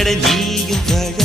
அட நீயும் வாழ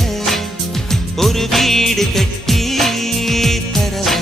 ஒரு வீடு கட்டி தரவா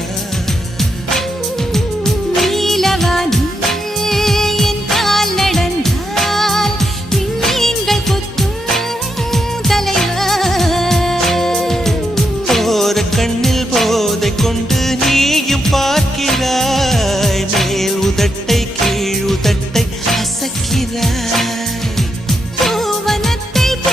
கண்ணில் போதை கொண்டு நீயும் பார்க்கிறாய் மேல் உதட்டை கீழ் உதட்டை அசக்கிறாய்.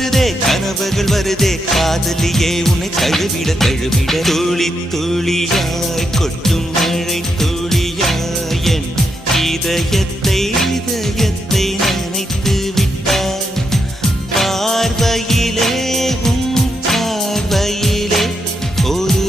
வருதே கனவுகள் வருதே காதலியே உன்னை தழுவிட தழுவிட. துளி துளியாய் கொட்டும் மழை துளியாய் என் இதயத்தை இதயத்தை